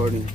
recording.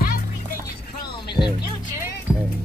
Everything is chrome in Hey. the future. Hey.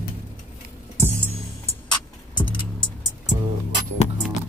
Pull up with that cone.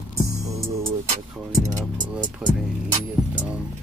Pull up with that cone. Yeah, I pull up, put it in your thumb.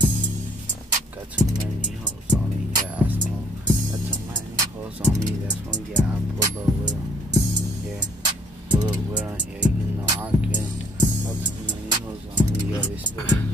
Got too many hoes on me, yeah, I smoke. Got too many hoes on me, that's when, yeah, I pull up with 'em. Yeah, pull up with 'em, yeah, you know I get. Got too many hoes on me, yeah, they spit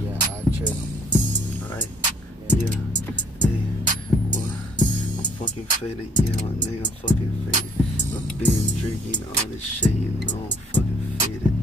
faded, yeah, my nigga, fucking faded. I've been drinking all this shit, you know I'm fucking faded,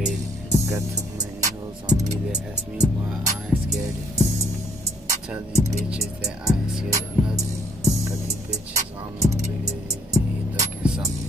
Got too many hoes on me, they ask me why I ain't scared of Tell these bitches that I ain't scared of nothing. Got these bitches on my bigger than looking something.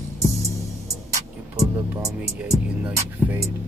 You pull up on me, yeah, you know you faded.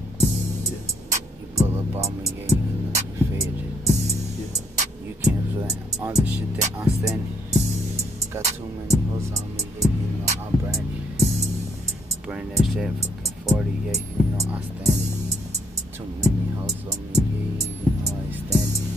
You pull up on me, yeah, you know you faded. You can't plan all the shit that I'm standing. Got too many hoes on me, yeah, you know I'm brandy. Bring that shit fucking 40, yeah, you know I stand it. Too many hoes on me, yeah, you know I stand it.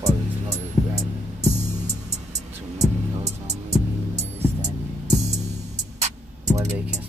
Fathers know brandy. Too many hoes on me, you know they stand it. Why they can't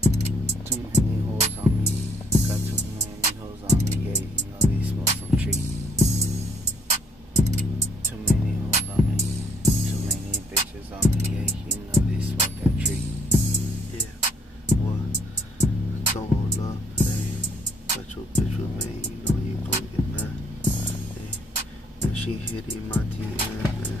and she hitting my DM, man.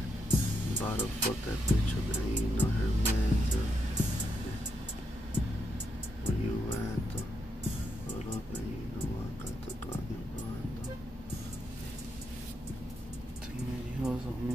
About to fuck that bitch up, and you know her man's up. Where you at, though? Hold up, and you know I got the Glock in front, though. Too many hoes on me.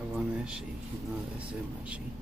I run that shit, you know that's in my sheet.